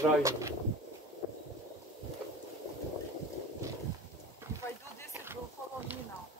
Se If I do this, it will follow me now.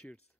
Cheers.